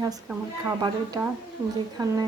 আজকে আমার খাবার এটা যেখানে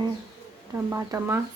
একটা বাটা মাছ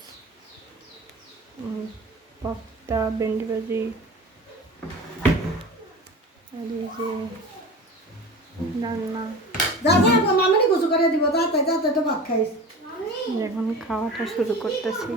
পপটা ভেন্ডি ভাজি যে রান্না। এখন খাওয়াটা শুরু করতেছি।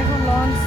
এখন লঞ্চ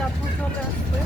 চাপু চলে আমরা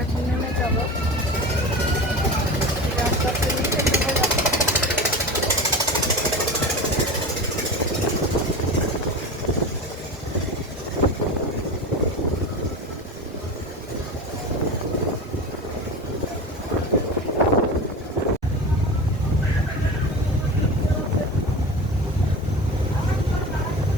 এখন নেমে যাব। রাস্তাতে নিচে চলে যাব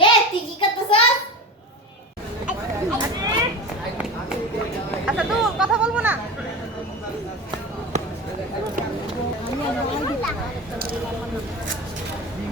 এ তুই কি করতেছস আচ্ছা তো কথা বলব না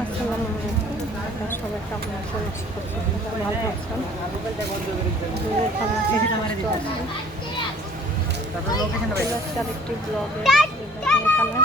আসসালামু আলাইকুম আপনারা সবাই কেমন আছেন আশা করছি আপনারা ভালো আছেন এখানে সুস্থ আছি। চলে আসছি আরেকটি ব্লগে এখানে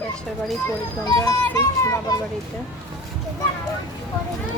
দেশের বাড়ি পরিগঞ্জে আসছি বাবার বাড়িতে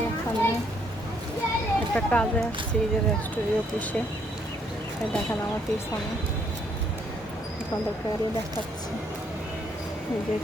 এখানে একটা কাজে আসছি যে রেস্টুরি অফিসে দেখেন আমার পিছনে আপনাদেরকে আরও দেখাচ্ছি এই যে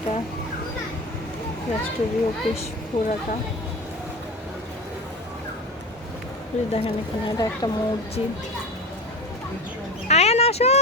রেস্টুরি অফিস পুরাটা দেখেন এখানে এটা একটা মসজিদ। আয়ান, আসো!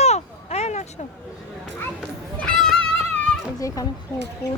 আয়ান, আসো। যে এখানে পুকুর।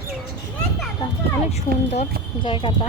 অনেক সুন্দর জায়গাটা।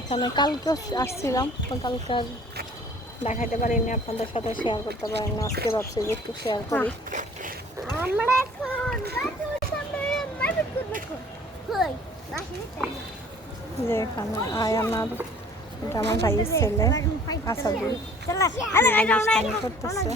এখানে কালকে আসছিলাম কালকে দেখাইতে পারিনি, আপনাদের সাথে শেয়ার করতে পারিনি। আজকে ভাবছি যে একটু শেয়ার করি। আমরা এখন যে এখানে আয়ানার এটা আমার ভাইয়ের ছেলে আসাদুল। করতেছে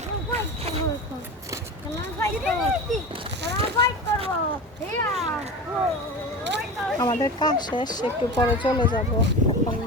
আমাদের কাজ শেষ একটু পরে চলে যাব। এখন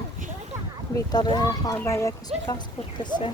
ভিতরে আমার ভাইয়া কিছু কাজ করতেছে।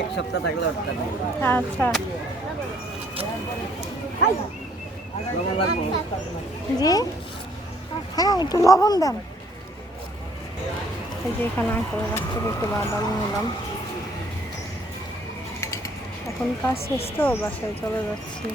এক সপ্তাহ থাকলে আচ্ছা। জি? হ্যাঁ একটু লবণ দেন। এই যে এখানে করে রাখতে একটু বাদাম নিলাম। এখন কাজ শেষ তো, বাসায় চলে যাচ্ছি।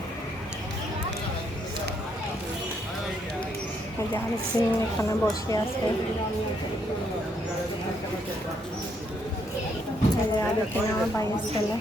এই যে আরেক সিং এখানে বসে আছে। এই যে আরেক আমার ভাইয়ের ছেলে।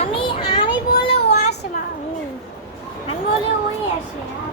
আমি আমি বলে ও আসে মা আমি বলে ওই আসে আর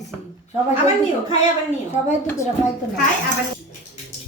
কান্দিছি সবাই আবার নিও খাই আবার নিও। সবাই তো করে পাইতো না। খাই আবার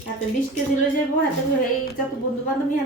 হাতে বিশ কেজি লয়ে যাব হাতে এই যত বন্ধু বান্ধব দিয়ে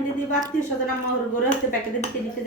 আমার ঘরে হচ্ছে প্যাকেটে দিতে দিতে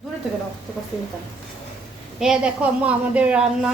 দূরে থেকে নাও তোকে চিন্তা এ দেখো আম্মু আমাদের রান্না।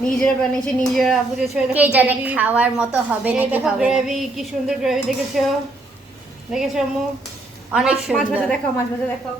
নিজেরা বানিয়েছি নিজেরা বুঝেছ কে জানে খাওয়ার মতো হবে নাকি হবে গ্রেভি কি সুন্দর গ্রেভি দেখেছ? দেখেছ আম্মু? অনেক মাছ- মাছ ভাজা সুন্দর। দেখো মাছ ভাজা দেখো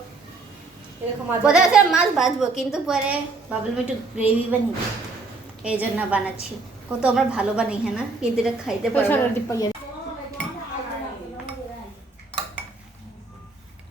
এই দেখো মাছ কোথাও ভাজা। মাছ বাঁচবো কিন্তু পরে ভাবলাম একটু গ্রেভি বানিয়ে এই জন্য বানাচ্ছি। কত আমরা ভালো বানাই হ্যাঁ না? কিন্তু এটা খাইতে পারব।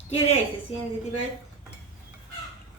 কে রে দিদি ভাই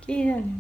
কি জানি?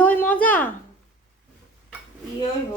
দই মজা। ই হইব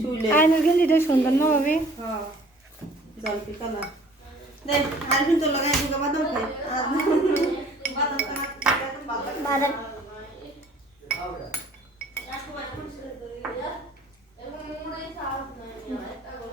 শুইলে আয়নের গেঞ্জিটা সুন্দর না ভাবি? হ্যাঁ। জলপি কালা আরবিন তো লাগাই দুটো বাদাম খাই। বাদাম। বাদাম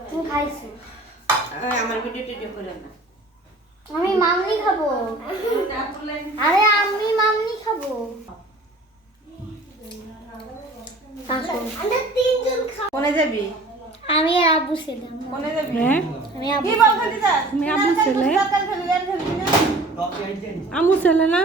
তুমি আমার ভিডিও টিডিও করে না। আমি মামনি খাব। আরে আমি মামনি খাব। কোনে যাবি? আমি আব্বু ছিলাম। কোনে হ্যাঁ? আমি আব্বু কি বল খালি যা? তুমি আবু ছেলে। আমু ছেলে না?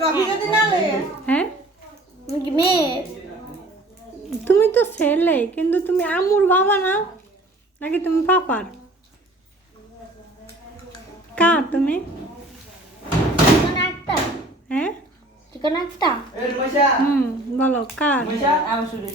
টপি যদি না লয়ে। হ্যাঁ? মেয়ে? তুমি তো ছেলে কিন্তু তুমি আমুর বাবা না? নাকি তুমি পাপার? কার তুমি ঠিকানা একটা হ্যাঁ একটা হুম বলো কার?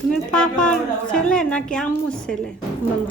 তুমি পাপার ছেলে নাকি আম্মুর ছেলে? বলো।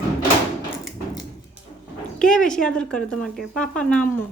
কে বেশি আদর করে তোমাকে পাপা না আম্মু?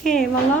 কে বলো?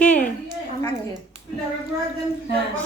কে? কাকে?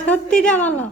সত্যিটা বলো।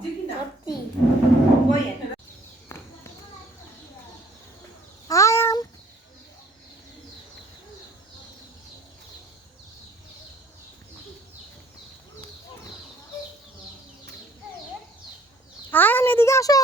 আসো।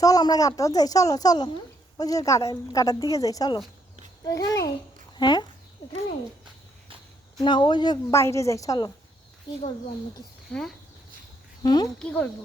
চলো আমরা গাড়টা যাই চলো চলো। ওই যে গাড়া গাড়ার দিকে যাই চলো। হ্যাঁ? না ওই যে বাইরে যাই চলো। কি করব আমি কিছু হ্যাঁ? হুম? কি করব?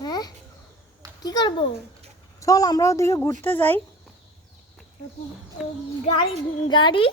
হ্যাঁ? কি করব? চল আমরা ওদিকে ঘুরতে যাই। গাড়ি গাড়ি?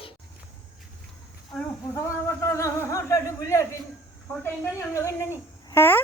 হ্যাঁ?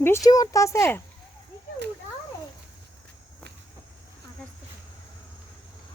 বৃষ্টি পড়তেছে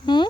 হুম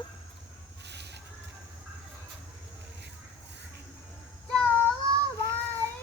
চলো ভাই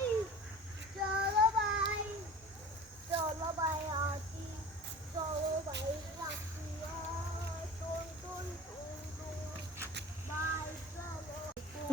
চলো ভাই চলো ভাই আছি চলো ভাই রাখিয়া টন টন টন টন ভাই চলো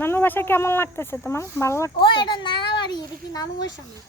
নানুর বাসা কেমন লাগতেছে তোমার? ভালো ও এটা নানা বাড়ি এটা কি নানু সামনে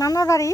নানুর বাড়ি?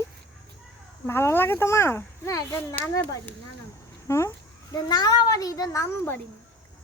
ভালো লাগে তোমার? না এটা নানার বাড়ি নানা হুম? এটা নানা বাড়ি এটা নানু বাড়ি।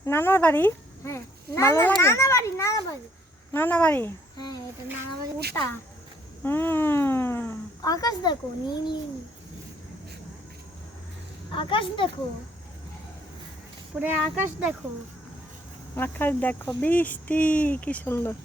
নানুর বাড়ি? হ্যাঁ ভালো নানা লাগে? নানা বাড়ি নানা বাড়ি। নানা বাড়ি? হ্যাঁ এটা নানা বাড়ি ওটা হুম। আকাশ দেখো নীল নীল আকাশ দেখো। পুরো আকাশ দেখো। আকাশ দেখো বৃষ্টি কি সুন্দর।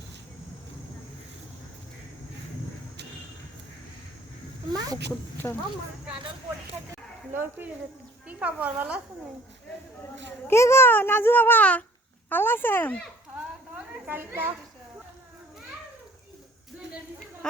কি খবর? ভালো আছে কে গো? নাজু বাবা ভালো আছেন?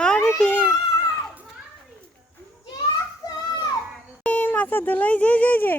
আরে কি? দোলাই যে যে যে।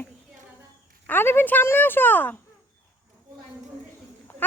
আরে বিন সামনে আসো।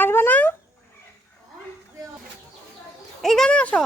আসবে না? এইখানে আসো।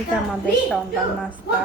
এটা আমাদের সন্ধ্যার নাস্তা।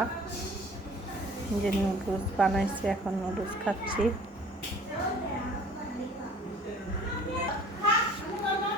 যে নুডলস বানাইছি এখন নুডলস খাচ্ছি।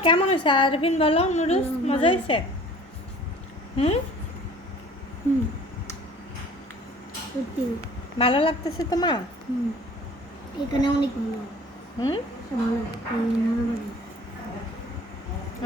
কেমন হয়েছে? আরবিন বলো নুডলস মজা হয়েছে? হুম? ভালো লাগতেছে তোমার? এখানে অনেক ভালো হুম?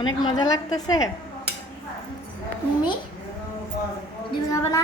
অনেক মজা লাগতেছে? তুমি? তুমি খাবে না?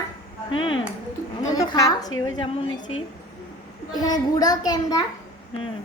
হুম আমি তো? খাচ্ছি ওই যেমন নিছি এখানে গুঁড়ো ক্যামেরা। হুম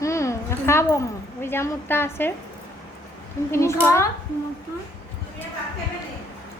হুম খাব আম্মু। ওই জামুরটা আছে।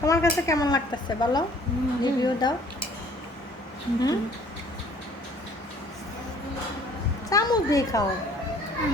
তোমার কাছে কেমন লাগতেছে বলো? রিভিউ দাও। চামচ দিয়ে খাও।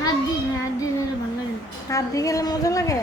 হাত দিয়ে হাত দিয়ে ভালো লাগে। হাত দিয়ে গেলে মজা লাগে?